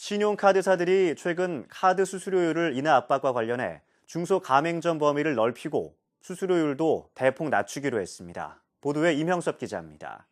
신용카드사들이 최근 카드 수수료율을 인하 압박과 관련해 중소 가맹점 범위를 넓히고 수수료율도 대폭 낮추기로 했습니다. 보도에 임형섭 기자입니다.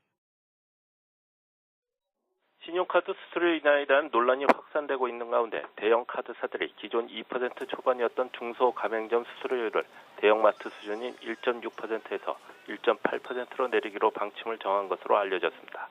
신용카드 수수료 인하에 대한 논란이 확산되고 있는 가운데 대형 카드사들이 기존 2% 초반이었던 중소 가맹점 수수료율을 대형마트 수준인 1.6%에서 1.8%로 내리기로 방침을 정한 것으로 알려졌습니다.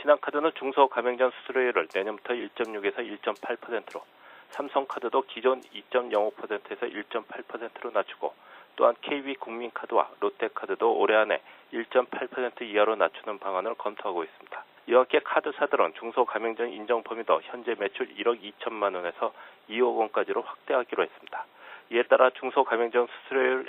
신한카드는 중소 가맹점 수수료율을 내년부터 1.6에서 1.8%로, 삼성카드도 기존 2.05%에서 1.8%로 낮추고 또한 KB국민카드와 롯데카드도 올해 안에 1.8% 이하로 낮추는 방안을 검토하고 있습니다. 이와 함께 카드사들은 중소가맹점 인정 범위도 현재 매출 1억 2천만 원에서 2억 원까지로 확대하기로 했습니다. 이에 따라 중소가맹점 수수료율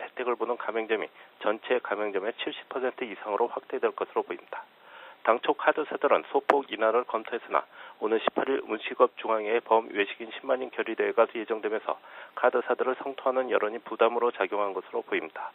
혜택을 보는 가맹점이 전체 가맹점의 70% 이상으로 확대될 것으로 보입니다. 당초 카드사들은 소폭 인하를 검토했으나 오는 18일 운식업 중앙회의 범 외식인 10만인 결의대회가 예정되면서 카드사들을 성토하는 여론이 부담으로 작용한 것으로 보입니다.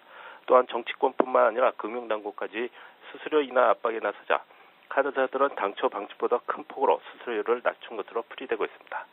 또한 정치권뿐만 아니라 금융당국까지 수수료 인하 압박에 나서자 카드사들은 당초 방침보다 큰 폭으로 수수료를 낮춘 것으로 풀이되고 있습니다.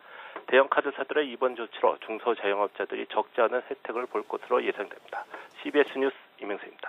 대형 카드사들의 이번 조치로 중소자영업자들이 적지 않은 혜택을 볼 것으로 예상됩니다. CBS 뉴스 이명세입니다.